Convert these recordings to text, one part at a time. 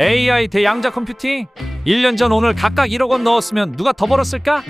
AI 대 양자 컴퓨팅. 1년 전 오늘 각각 1억 원 넣었으면 누가 더 벌었을까?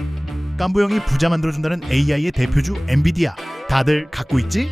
깐부형이 부자 만들어준다는 AI의 대표주 엔비디아. 다들 갖고 있지?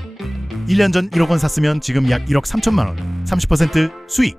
1년 전 1억 원 샀으면 지금 약 1억 3천만 원. 30% 수익.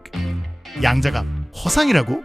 양자가 허상이라고?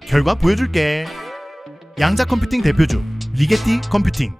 결과 보여줄게. 양자 컴퓨팅 대표주 리게티 컴퓨팅.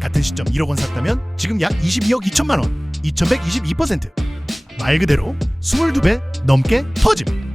같은 시점 1억 원 샀다면 지금 약 22억 2천만 원. 2122%말 그대로 22배 넘게 터짐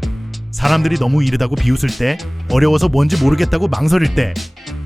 사람들이 너무 이르다고 비웃을 때 어려워서 뭔지 모르겠다고 망설일 때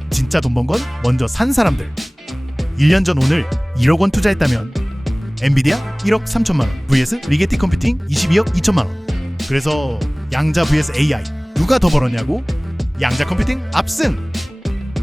진짜 돈 번 건 먼저 산 사람들. 1년 전 오늘 1억 원 투자했다면 엔비디아 1억 3천만 원 vs 리게티 컴퓨팅 22억 2천만 원. 그래서 양자 vs AI 누가 더 벌었냐고? 양자 컴퓨팅 압승!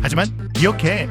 하지만 기억해.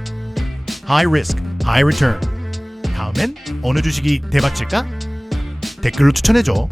High risk high return. 다음엔 어느 주식이 대박칠까? 댓글로 추천해줘